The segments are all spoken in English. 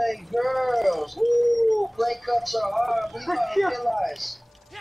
play girls. Woo! Clay cups are hard. We gotta Yeah. realize.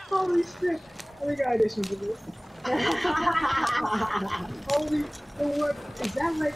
Holy shit! Holy god, this was good. Holy, so what? Is that like?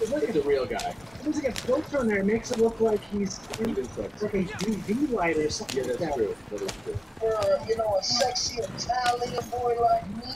Is like It's a, a real guy. Looks like a filter on there. It makes it look like he's in, Even sex. like a UV light or something Yeah, like that's that. true. That is true. For, you know, a sexy Italian boy like me,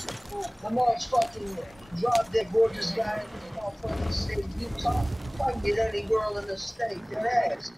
the motherfucking drop dead gorgeous guy in this motherfucking state of Utah, I any girl in the state that ass.